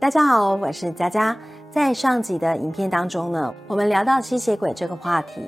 大家好，我是佳佳。在上集的影片当中呢，我们聊到吸血鬼这个话题，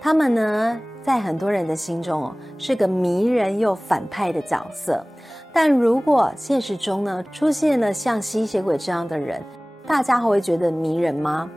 他们呢在很多人的心中哦是个迷人又反派的角色。但如果现实中呢出现了像吸血鬼这样的人，大家还会觉得迷人吗？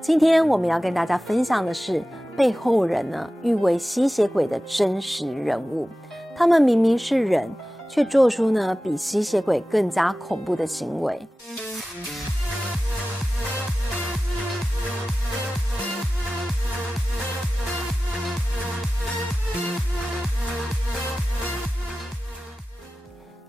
今天我们要跟大家分享的是被后人呢誉为吸血鬼的真实人物，他们明明是人，却做出呢比吸血鬼更加恐怖的行为。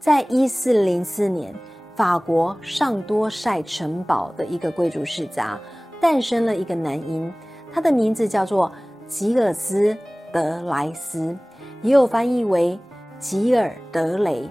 在一四零四年，法国上多塞城堡的一个贵族世家诞生了一个男婴，他的名字叫做吉尔斯·德莱斯，也有翻译为吉尔德雷。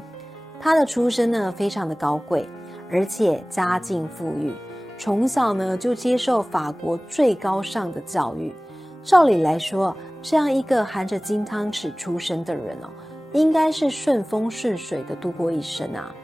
他的出身呢非常的高贵，而且家境富裕，从小呢就接受法国最高尚的教育。照理来说，这样一个含着金汤匙出生的人哦。应该是顺风顺水的度过一生啊，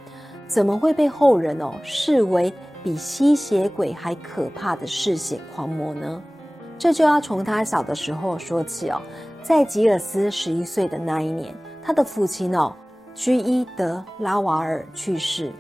怎么会被后人哦视为比吸血鬼还可怕的嗜血狂魔呢？这就要从他小的时候说起哦。在吉尔斯十一岁的那一年，他的父亲哦居伊德拉瓦尔去世，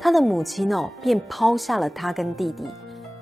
他的母亲哦便抛下了他跟弟弟，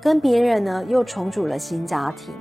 跟别人呢又重组了新家庭。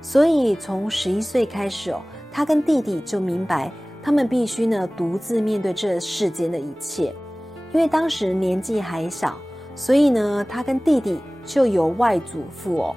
所以从十一岁开始哦，他跟弟弟就明白。他们必须呢独自面对这世间的一切，因为当时年纪还小，所以呢他跟弟弟就由外祖父哦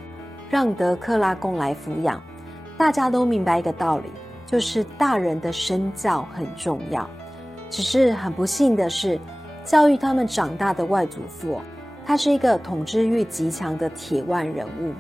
让德克拉贡来抚养。大家都明白一个道理，就是大人的身教很重要。只是很不幸的是，教育他们长大的外祖父，他是一个统治欲极强的铁腕人物，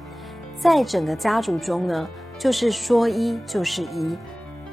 在整个家族中呢，就是说一就是一。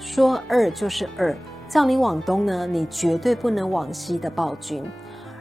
说二就是二，叫你往东呢，你绝对不能往西的暴君。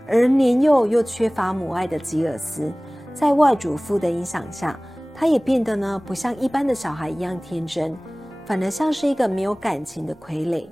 而年幼又缺乏母爱的吉尔斯，在外祖父的影响下，他也变得呢不像一般的小孩一样天真，反而像是一个没有感情的傀儡。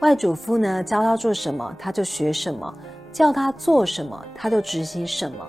外祖父呢教他做什么，他就学什么；叫他做什么，他就执行什么。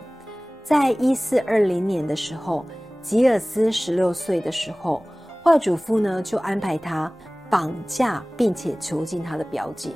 在一四二零年的时候，吉尔斯十六岁的时候，外祖父呢就安排他。绑架并且囚禁他的表姐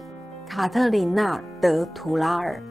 卡特琳娜·德图拉尔，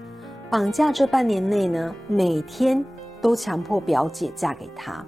绑架这半年内呢，每天都强迫表姐嫁给他。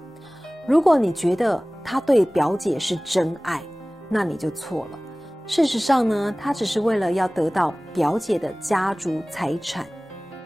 如果你觉得他对表姐是真爱，那你就错了。事实上呢，他只是为了要得到表姐的家族财产。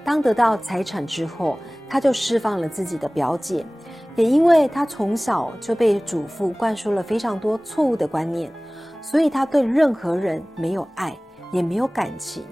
当得到财产之后，他就释放了自己的表姐。也因为他从小就被祖父灌输了非常多错误的观念。所以他对任何人没有爱，也没有感情，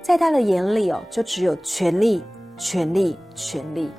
在他的眼里哦，就只有权力、权力、权力。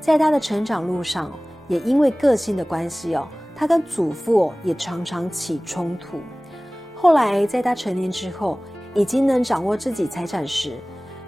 在他的成长路上，也因为个性的关系哦，他跟祖父也常常起冲突。后来在他成年之后，已经能掌握自己财产时，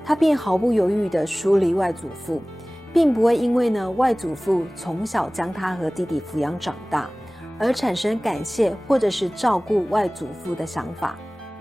他便毫不犹豫地疏离外祖父，并不会因为呢外祖父从小将他和弟弟抚养长大。而产生感谢或者是照顾外祖父的想法。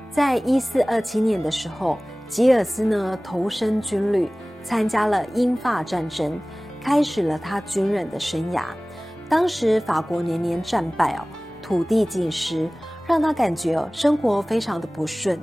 在一四二七年的时候，吉尔斯呢投身军旅，参加了英法战争，开始了他军人的生涯。当时法国年年战败哦，土地尽失，让他感觉哦生活非常的不顺。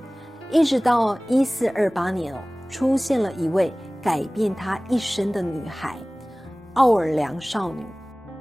一直到一四二八年哦，出现了一位改变他一生的女孩——奥尔良少女。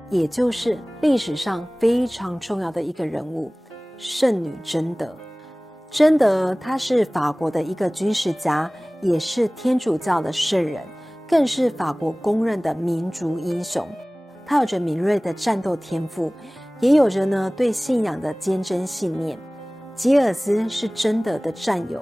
也就是历史上非常重要的一个人物，圣女贞德。贞德她是法国的一个军事家，也是天主教的圣人，更是法国公认的民族英雄。她有着敏锐的战斗天赋，也有着呢对信仰的坚贞信念。吉尔斯是贞德的战友，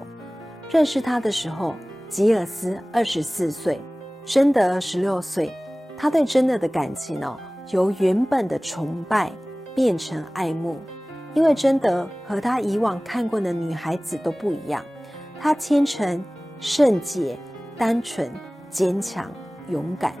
认识他的时候，吉尔斯二十四岁，贞德十六岁。他对贞德的感情呢？由原本的崇拜变成爱慕，因为贞德和他以往看过的女孩子都不一样，她虔诚、圣洁、单纯、坚强、勇敢，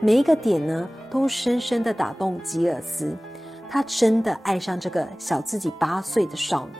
每一个点呢都深深的打动吉尔斯，他真的爱上这个小自己八岁的少女。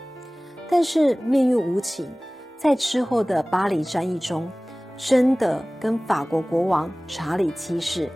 但是命运无情，在之后的巴黎战役中，真的跟法国国王查理七世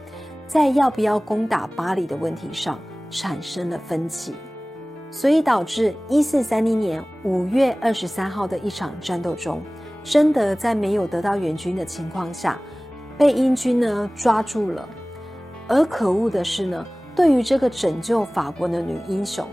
在要不要攻打巴黎的问题上产生了分歧，所以导致一四三零年五月二十三号的一场战斗中，贞德在没有得到援军的情况下，被英军呢抓住了。而可恶的是呢，对于这个拯救法国的女英雄，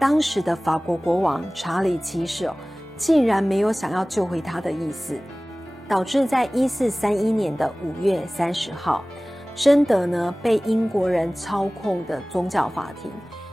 当时的法国国王查理七世，竟然没有想要救回她的意思。导致在一四三一年的五月三十号，贞德呢被英国人操控的宗教法庭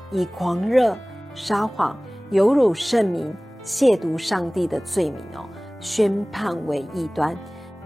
以狂热、撒谎、有辱圣名、亵渎上帝的罪名哦，宣判为异端，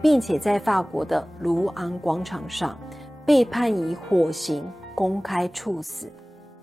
并且在法国的卢昂广场上被判以火刑公开处死。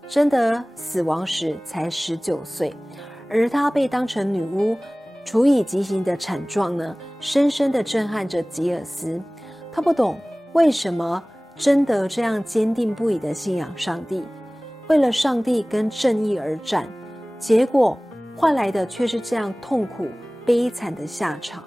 贞德死亡时才十九岁，而她被当成女巫。处以极刑的惨状呢，深深的震撼着吉尔斯。他不懂为什么真德这样坚定不移的信仰上帝，为了上帝跟正义而战，结果换来的却是这样痛苦悲惨的下场。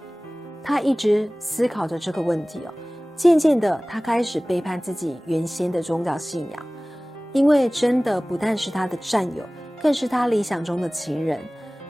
他一直思考着这个问题哦。渐渐的，他开始背叛自己原先的宗教信仰，因为真的不但是他的战友，更是他理想中的情人。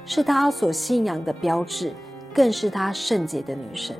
是他所信仰的标志，更是他圣洁的女神。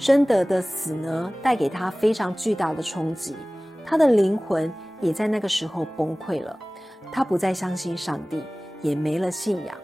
贞德的死呢，带给他非常巨大的冲击，他的灵魂也在那个时候崩溃了。他不再相信上帝，也没了信仰。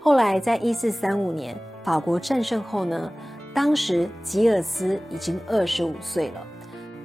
后来，在一四三五年法国战胜后呢，当时吉尔斯已经二十五岁了，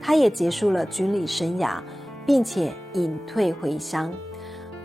他也结束了军旅生涯，并且隐退回乡。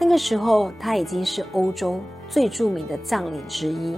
那个时候，他已经是欧洲。最著名的将领之一，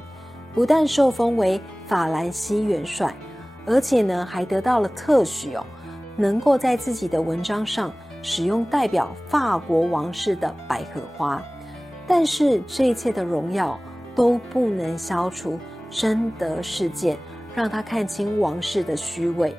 不但受封为法兰西元帅，而且呢还得到了特许哦，能够在自己的文章上使用代表法国王室的百合花。但是这一切的荣耀都不能消除贞德事件，让他看清王室的虚伪。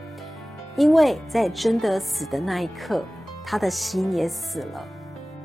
因为在贞德死的那一刻，他的心也死了。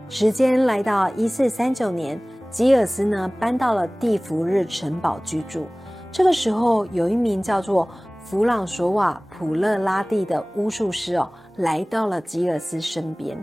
时间来到一四三九年。吉尔斯呢搬到了蒂弗日城堡居住。这个时候，有一名叫做弗朗索瓦普勒拉蒂的巫术师哦，来到了吉尔斯身边。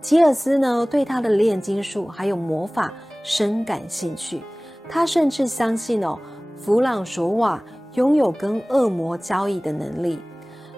吉尔斯呢对他的炼金术还有魔法深感兴趣，他甚至相信哦，弗朗索瓦拥有跟恶魔交易的能力。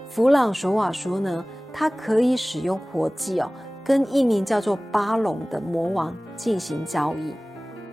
弗朗索瓦说呢，他可以使用活计哦，跟一名叫做巴隆的魔王进行交易。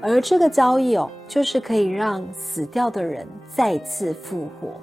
而这个交易哦，就是可以让死掉的人再次复活，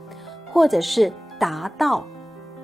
或者是达到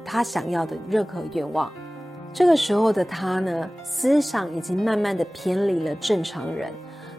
他想要的任何愿望。这个时候的他呢，思想已经慢慢的偏离了正常人。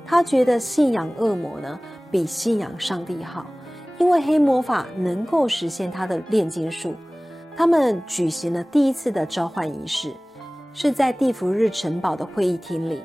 他觉得信仰恶魔呢，比信仰上帝好，因为黑魔法能够实现他的炼金术。他们举行了第一次的召唤仪式，是在蒂弗日城堡的会议厅里。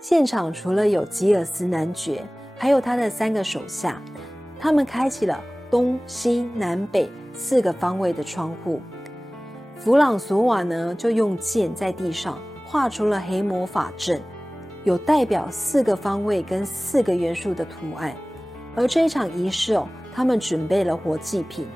现场除了有吉尔斯男爵，还有他的三个手下，他们开启了东西南北四个方位的窗户。弗朗索瓦呢，就用剑在地上画出了黑魔法阵，有代表四个方位跟四个元素的图案。而这一场仪式哦，他们准备了活祭品，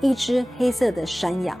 一只黑色的山羊。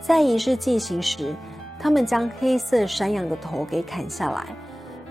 在仪式进行时，他们将黑色山羊的头给砍下来。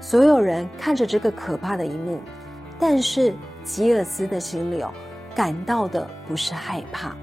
所有人看着这个可怕的一幕，但是吉尔斯的心里哦，感到的不是害怕，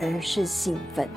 而是兴奋。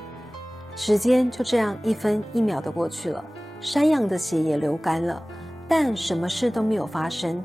时间就这样一分一秒的过去了，山羊的血也流干了，但什么事都没有发生，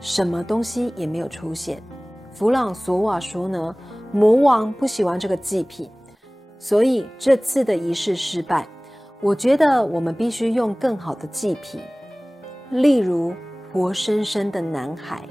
什么东西也没有出现。弗朗索瓦说呢，魔王不喜欢这个祭品，所以这次的仪式失败。我觉得我们必须用更好的祭品。例如，活生生的男孩。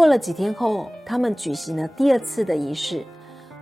过了几天后，他们举行了第二次的仪式。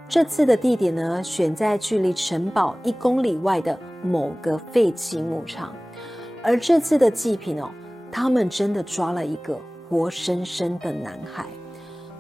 这次的地点呢，选在距离城堡一公里外的某个废弃牧场。而这次的祭品哦，他们真的抓了一个活生生的男孩。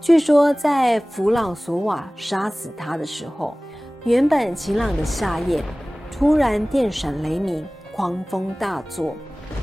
据说，在弗朗索瓦杀死他的时候，原本晴朗的夏夜，突然电闪雷鸣，狂风大作。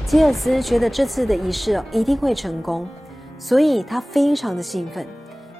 吉尔斯觉得这次的仪式一定会成功，所以他非常的兴奋。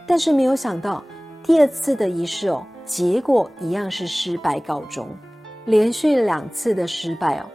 但是没有想到，第二次的仪式哦，结果一样是失败告终。连续两次的失败哦，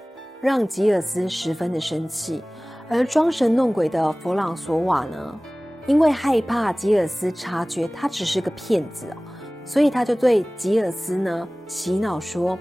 让吉尔斯十分的生气。而装神弄鬼的弗朗索瓦呢，因为害怕吉尔斯察觉他只是个骗子哦，所以他就对吉尔斯呢洗脑说：“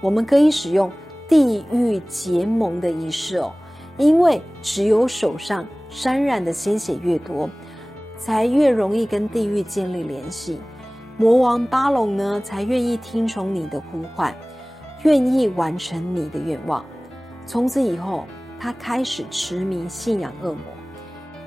我们可以使用地狱结盟的仪式哦，因为只有手上沾染的鲜血越多，才越容易跟地狱建立联系。魔王巴隆呢，才愿意听从你的呼唤，愿意完成你的愿望。从此以后。”他开始痴迷信仰恶魔，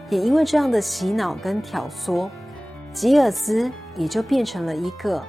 也因为这样的洗脑跟挑唆，吉尔斯也就变成了一个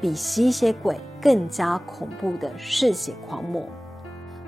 比吸血鬼更加恐怖的嗜血狂魔。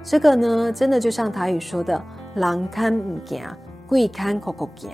这个呢，真的就像台语说的“狼看唔惊，鬼看口口惊”。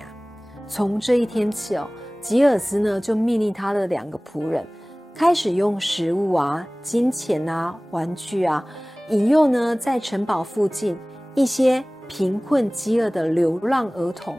从这一天起哦，吉尔斯呢就命令他的两个仆人，开始用食物啊、金钱啊、玩具啊，引诱呢在城堡附近。一些贫困饥饿的流浪儿童，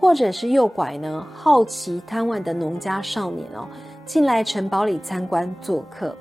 或者是诱拐呢好奇贪玩的农家少年哦，进来城堡里参观做客，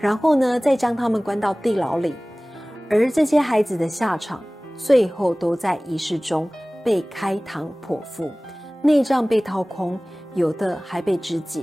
然后呢再将他们关到地牢里，而这些孩子的下场，最后都在仪式中被开膛破腹，内脏被掏空，有的还被肢解。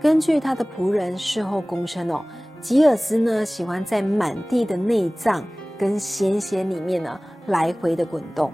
根据他的仆人事后供称哦，吉尔斯呢喜欢在满地的内脏。跟鲜血里面呢来回的滚动，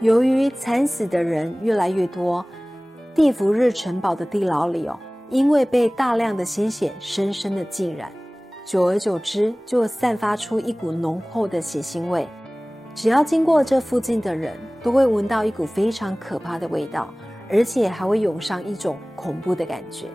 由于惨死的人越来越多，地福日城堡的地牢里哦，因为被大量的鲜血深深的浸染，久而久之就散发出一股浓厚的血腥味。只要经过这附近的人，都会闻到一股非常可怕的味道，而且还会涌上一种恐怖的感觉。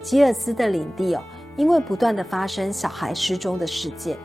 吉尔斯的领地哦，因为不断的发生小孩失踪的事件。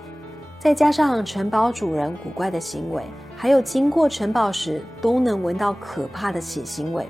再加上城堡主人古怪的行为，还有经过城堡时都能闻到可怕的血腥味，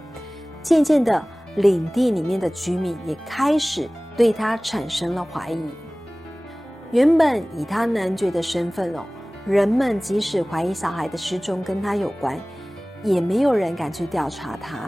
渐渐的，领地里面的居民也开始对他产生了怀疑。原本以他男爵的身份哦，人们即使怀疑小孩的失踪跟他有关，也没有人敢去调查他。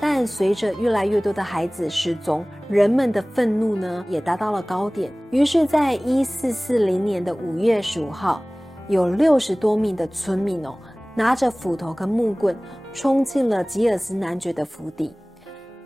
但随着越来越多的孩子失踪，人们的愤怒呢也达到了高点。于是，在一四四零年的五月十五号，有六十多名的村民哦，拿着斧头跟木棍，冲进了吉尔斯男爵的府邸，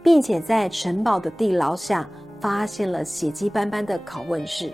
并且在城堡的地牢下发现了血迹斑斑的拷问室，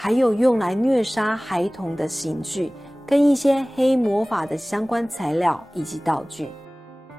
还有用来虐杀孩童的刑具，跟一些黑魔法的相关材料以及道具。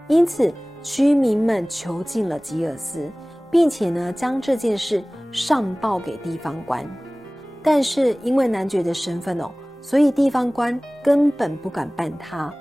因此。居民们囚禁了吉尔斯，并且呢将这件事上报给地方官，但是因为男爵的身份哦，所以地方官根本不敢办他。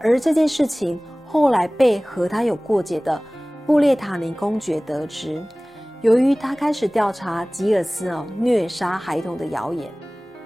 而这件事情后来被和他有过节的布列塔尼公爵得知，由于他开始调查吉尔斯哦虐杀孩童的谣言，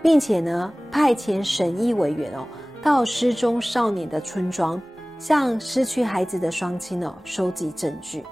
并且呢派遣审议委员哦到失踪少年的村庄。向失去孩子的双亲哦收集证据。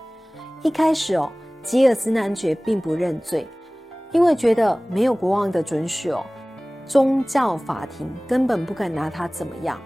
一开始哦，吉尔斯男爵并不认罪，因为觉得没有国王的准许哦，宗教法庭根本不敢拿他怎么样。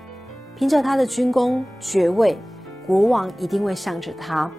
凭着他的军功爵位，国王一定会向着他，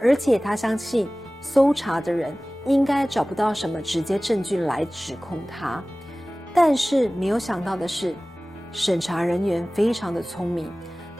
而且他相信搜查的人应该找不到什么直接证据来指控他。但是没有想到的是，审查人员非常的聪明。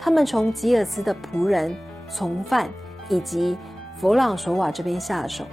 他们从吉尔斯的仆人、从犯以及弗朗索瓦这边下手，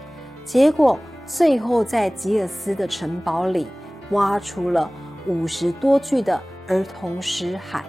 结果最后在吉尔斯的城堡里挖出了五十多具的儿童尸骸，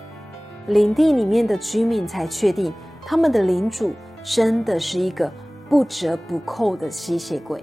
领地里面的居民才确定他们的领主真的是一个不折不扣的吸血鬼。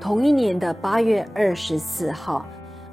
同一年的八月二十四号，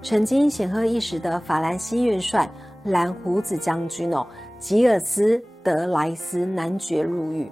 曾经显赫一时的法兰西元帅蓝胡子将军哦。吉尔斯·德莱斯男爵入狱，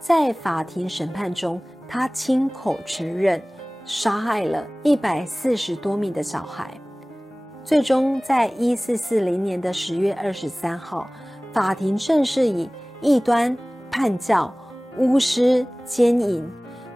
在法庭审判中，他亲口承认杀害了一百四十多名的小孩。最终，在一四四零年的十月二十三号，法庭正式以异端、叛教、巫师、奸淫、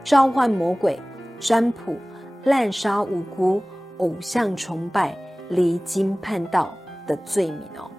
召唤魔鬼、占卜、滥杀无辜、偶像崇拜、离经叛道的罪名哦。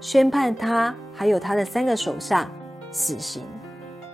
宣判他还有他的三个手下死刑。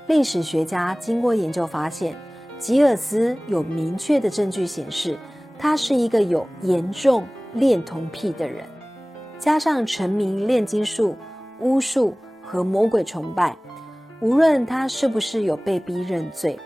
历史学家经过研究发现，吉尔斯有明确的证据显示，他是一个有严重恋童癖的人，加上沉迷炼金术、巫术和魔鬼崇拜。无论他是不是有被逼认罪，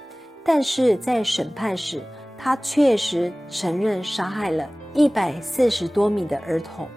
但是在审判时，他确实承认杀害了一百四十多名的儿童。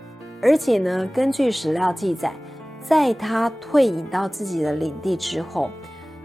而且呢，根据史料记载，在他退隐到自己的领地之后，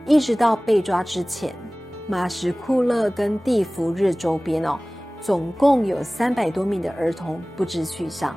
一直到被抓之前，马什库勒跟蒂弗日周边哦，总共有三百多名的儿童不知去向。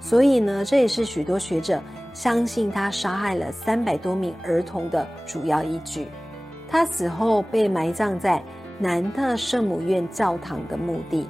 所以呢，这也是许多学者。相信他杀害了三百多名儿童的主要依据。他死后被埋葬在南特圣母院教堂的墓地。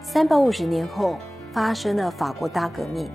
三百五十年后，发生了法国大革命，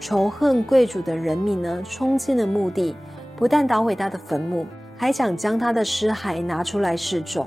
仇恨贵族的人民呢，冲进了墓地，不但捣毁他的坟墓，还想将他的尸骸拿出来示众。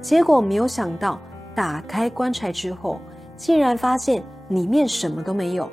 结果没有想到，打开棺材之后，竟然发现里面什么都没有，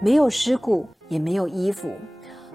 没有尸骨。也没有衣服，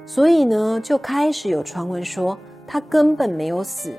所以呢，就开始有传闻说他根本没有死，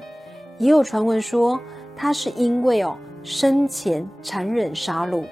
也有传闻说他是因为哦生前残忍杀戮，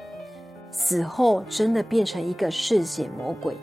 死后真的变成一个嗜血魔鬼。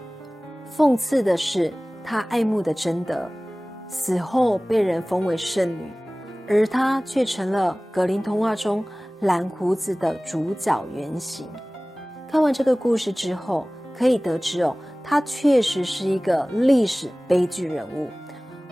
讽刺的是，他爱慕的贞德，死后被人封为圣女，而他却成了格林童话中蓝胡子的主角原型。看完这个故事之后，可以得知哦。他确实是一个历史悲剧人物，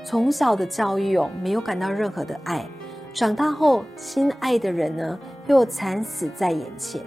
从小的教育哦没有感到任何的爱，长大后心爱的人呢又惨死在眼前，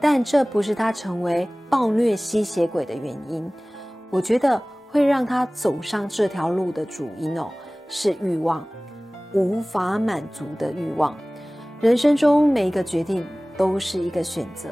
但这不是他成为暴虐吸血鬼的原因。我觉得会让他走上这条路的主因哦是欲望，无法满足的欲望。人生中每一个决定都是一个选择，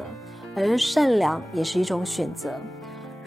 而善良也是一种选择。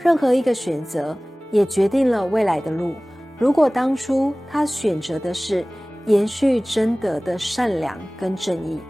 任何一个选择也决定了未来的路。如果当初他选择的是延续贞德的善良跟正义，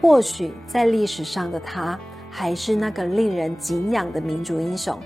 或许在历史上的他还是那个令人敬仰的民族英雄，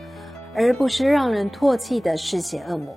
而不是让人唾弃的嗜血恶魔。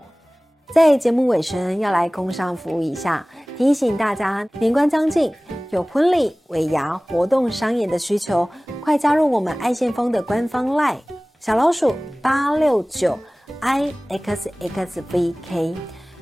在节目尾声，要来工商服务一下，提醒大家年关将近，有婚礼、尾牙活动商演的需求，快加入我们爱先锋的官方 Line。小老鼠八六九 i x x v k，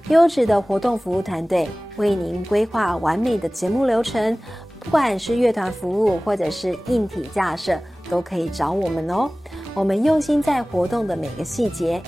优质的活动服务团队为您规划完美的节目流程，不管是乐团服务或者是硬体架设，都可以找我们哦。我们用心在活动的每个细节。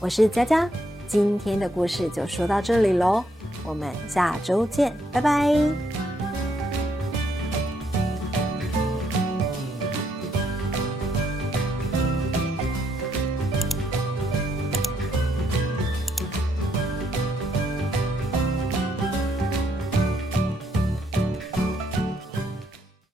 我是佳佳，今天的故事就说到这里喽，我们下周见，拜拜。